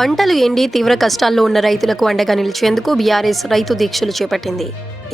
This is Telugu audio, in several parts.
పంటలు ఎండి తీవ్ర కష్టాల్లో ఉన్న రైతులకు అండగా నిలిచేందుకు బీఆర్ఎస్ రైతు దీక్షలు చేపట్టింది.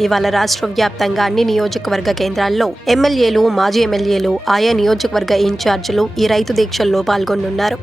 ఇవాళ రాష్ట్ర వ్యాప్తంగా అన్ని నియోజకవర్గ కేంద్రాల్లో ఎమ్మెల్యేలు మాజీ ఎమ్మెల్యేలు ఆయా నియోజకవర్గ ఇన్ఛార్జీలు ఈ రైతు దీక్షల్లో పాల్గొనున్నారు.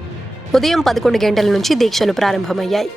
ఉదయం పదకొండు గంటల నుంచి దీక్షలు ప్రారంభమయ్యాయి.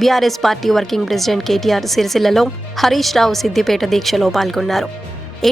BRS party working president KTR సిరిసిల్లలో హరీష్ రావు సిద్దిపేట దీక్షలో పాల్గొన్నారు.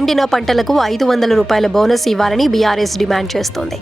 ఎండిన పంటలకు ఐదు వందల రూపాయల బోనస్ ఇవ్వాలని బీఆర్ఎస్ డిమాండ్ చేస్తోంది.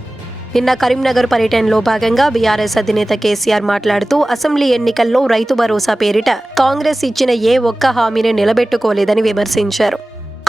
నిన్న కరీంనగర్ పర్యటనలో భాగంగా బీఆర్ఎస్ అధినేత కేసీఆర్ మాట్లాడుతూ అసెంబ్లీ ఎన్నికల్లో రైతు భరోసా పేరిట కాంగ్రెస్ ఇచ్చిన ఏ ఒక్క హామీని నిలబెట్టుకోలేదని విమర్శించారు.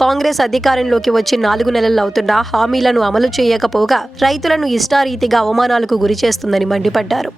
కాంగ్రెస్ అధికారంలోకి వచ్చి నాలుగు నెలలు అవుతున్నా హామీలను అమలు చేయకపోగా రైతులను ఇష్టారీతిగా అవమానాలకు గురి చేస్తుందని మండిపడ్డారు.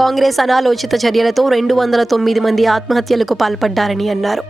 కాంగ్రెస్ అనాలోచిత చర్యలతో రెండు వందల తొమ్మిది మంది ఆత్మహత్యలకు పాల్పడ్డారని అన్నారు.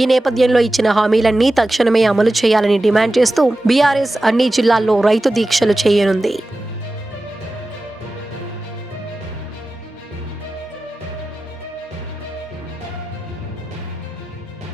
ఈ నేపథ్యంలో ఇచ్చిన హామీలన్నీ తక్షణమే అమలు చేయాలని డిమాండ్ చేస్తూ బీఆర్ఎస్ అన్ని జిల్లాల్లో రైతు దీక్షలు చేయనుంది.